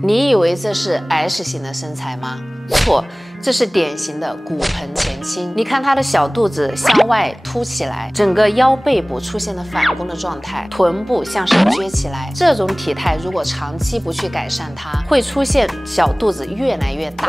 你以为这是 S 型的身材吗？错，这是典型的骨盆前倾。你看她的小肚子向外凸起来，整个腰背部出现了反弓的状态，臀部向上撅起来。这种体态如果长期不去改善它，会出现小肚子越来越大，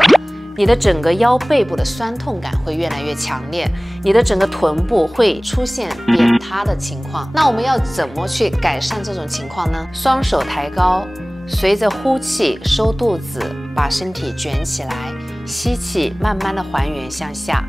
你的整个腰背部的酸痛感会越来越强烈，你的整个臀部会出现扁塌的情况。那我们要怎么去改善这种情况呢？双手抬高。随着呼气收肚子，把身体卷起来，吸气慢慢的还原向下，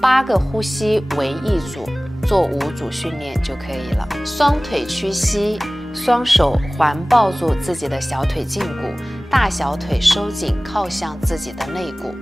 八个呼吸为一组，做五组训练就可以了。双腿屈膝，双手环抱住自己的小腿胫骨，大小腿收紧靠向自己的肋骨。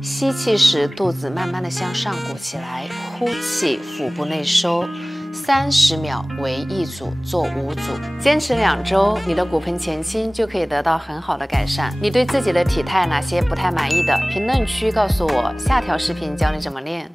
吸气时肚子慢慢的向上鼓起来，呼气腹部内收。三十秒为一组，做五组，坚持两周，你的骨盆前倾就可以得到很好的改善。你对自己的体态哪些不太满意的？评论区告诉我，下条视频教你怎么练。